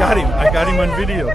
got him. I got him on video.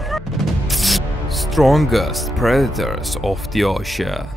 Strongest predators of the ocean.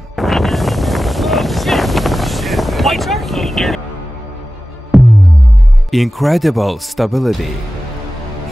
Incredible stability,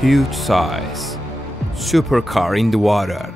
huge size, supercar in the water,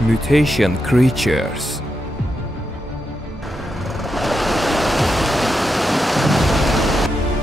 mutation creatures.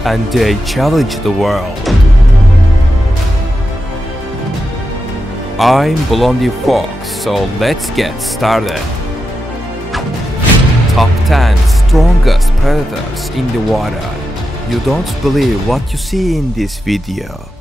And they challenge the world. I'm Blondi Foks, so let's get started. Top 10 strongest predators in the water. You don't believe what you see in this video.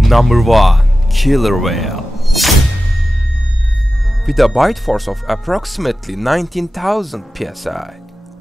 Number 1. Killer Whale With a bite force of approximately 19,000 psi,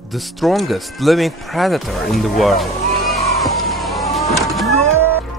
the strongest living predator in the world.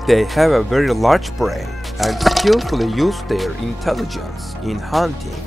They have a very large brain and skillfully use their intelligence in hunting.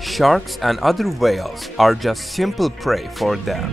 Sharks and other whales are just simple prey for them.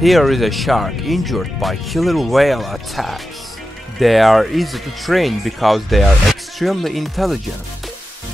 Here is a shark injured by killer whale attacks. They are easy to train because they are extremely intelligent.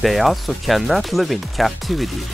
They also cannot live in captivity.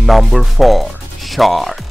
Number 4. Shark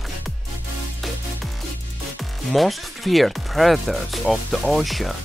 Most feared predators of the oceans.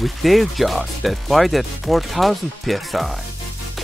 With their jaws that bite at 4000 psi,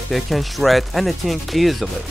they can shred anything easily.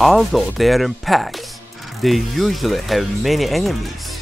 Although they are in packs, they usually have many enemies.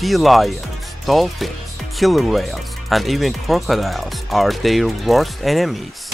sea lions, dolphins, killer whales, and even crocodiles are their worst enemies.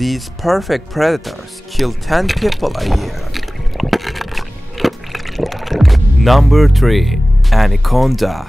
These perfect predators kill 10 people a year. Number 3. Anaconda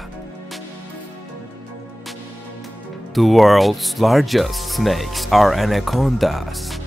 The world's largest snakes are anacondas.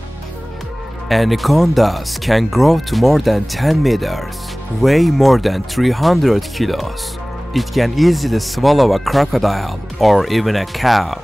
Anacondas can grow to more than 10 meters, weigh more than 300 kilos. It can easily swallow a crocodile or even a cow.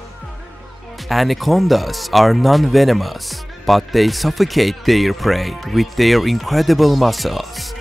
Anacondas are non-venomous, but they suffocate their prey with their incredible muscles.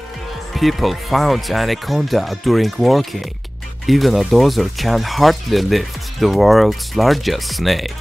People found anaconda during walking. Even a dozer can hardly lift the world's largest snake.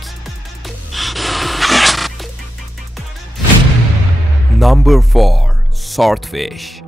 Number 4. Swordfish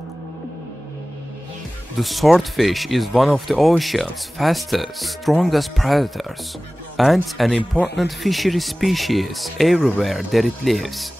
The swordfish is one of the ocean's fastest, strongest predators and an important fishery species everywhere that it lives,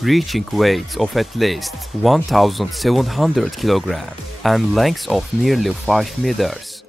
reaching weights of at least 1700 kg and lengths of nearly 5 meters.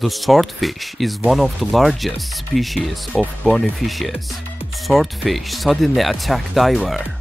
The swordfish is one of the largest species of bony fishes. Swordfish suddenly attack diver.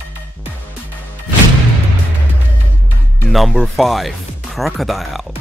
Number 5. Crocodile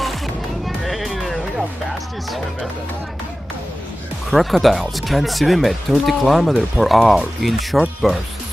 how fast he's swimming. Crocodiles can swim at 30 km per hour in short bursts.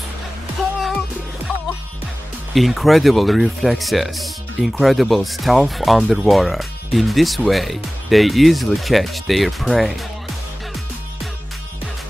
Incredible reflexes, incredible stealth underwater. In this way, they easily catch their prey.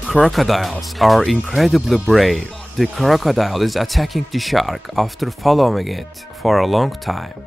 Crocodiles are incredibly brave. The crocodile is attacking the shark after following it for a long time.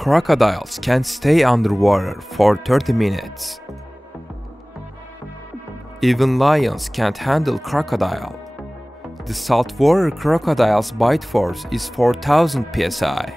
Crocodiles can stay underwater for 30 minutes. Even lions can't handle crocodile. The saltwater crocodile's bite force is 4000 psi.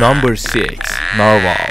Number 6. Narwhal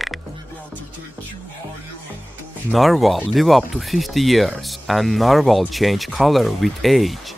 Narwhal live up to 50 years and narwhal change color with age.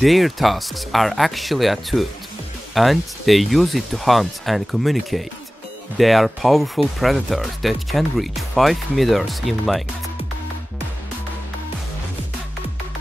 Their tusks are actually a tooth and they use it to hunt and communicate. They are powerful predators that can reach 5 meters in length.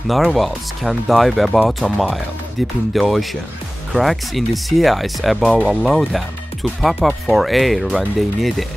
Narwhals can dive about a mile deep in the ocean. Cracks in the sea ice above allow them to pop up for air when they need it.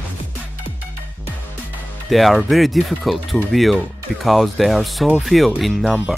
They are very difficult to view because they are so few in number.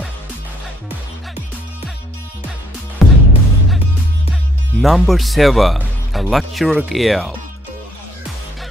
Number 7. A Electric Eel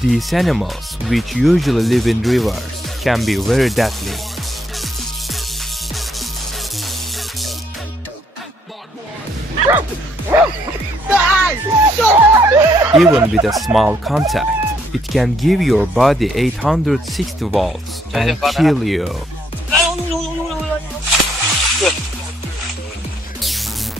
These animals, which usually live in rivers, can be very deadly. Even with a small contact, it can give your body 860 volts and kill you.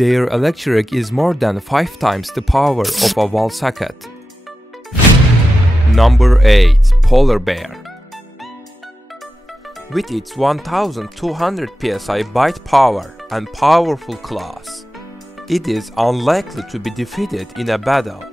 Their electric is more than 5 times the power of a wall socket. Number 8. Polar Bear With its 1200 psi bite power and powerful claws, it is unlikely to be defeated in a battle.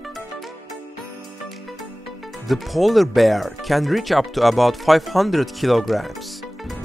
The polar bear can reach up to about 500 kilograms.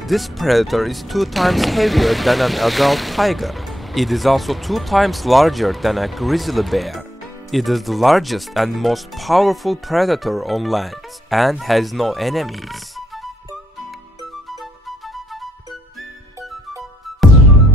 This predator is two times heavier than an adult tiger. It is also two times larger than a grizzly bear. It is the largest and most powerful predator on land and has no enemies.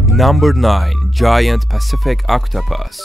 Number 9 Giant Pacific Octopus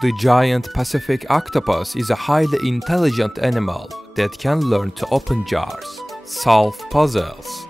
The giant Pacific octopus is a highly intelligent animal that can learn to open jars, solve puzzles,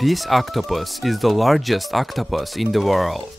this octopus is the largest octopus in the world.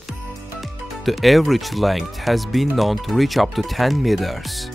The average length has been known to reach up to 10 meters.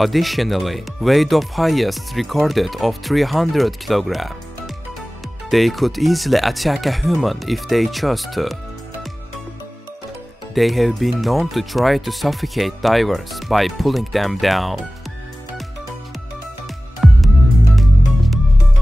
Additionally, weight of highest recorded of 300 kg. They could easily attack a human if they chose to. They have been known to try to suffocate divers by pulling them down.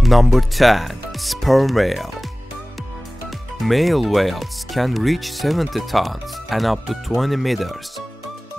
Number 10. Sperm whale Male whales can reach 70 tons and up to 20 meters.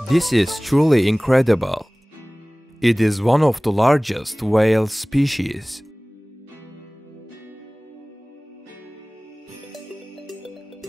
This is truly incredible. It is one of the largest whale species.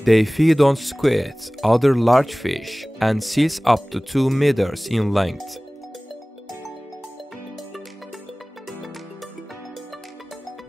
They feed on squids, other large fish, and seals up to 2 meters in length.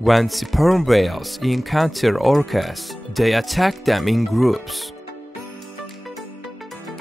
When sperm whales encounter orcas, they attack them in groups.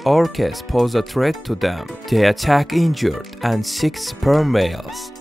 Orcas pose a threat to them. They attack injured and sick sperm whales.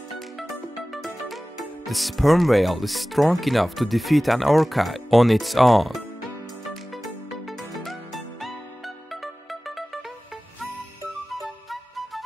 The sperm whale is strong enough to defeat an orca on its own.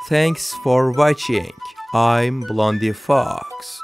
Thanks for watching. I'm Blondi Foks.